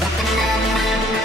I've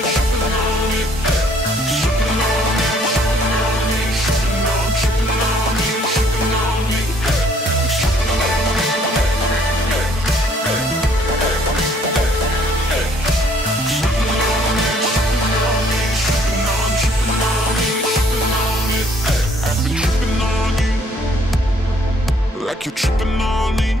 you're tripping on me.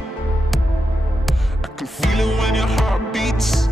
I can feel it when your heart beats,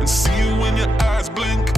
and see it when your eyes blink.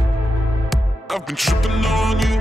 I've been tripping on you,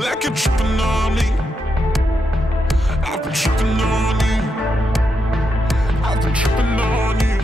like you're tripping on me. I've been tripping on you, I've been tripping on you.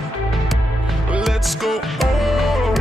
Let's go. Oh.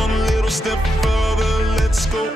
One little step further, let's go.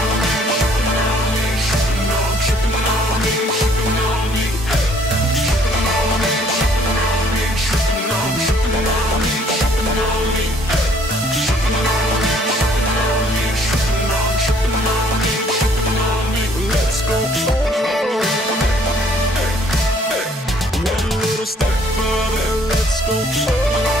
Step further, let's go.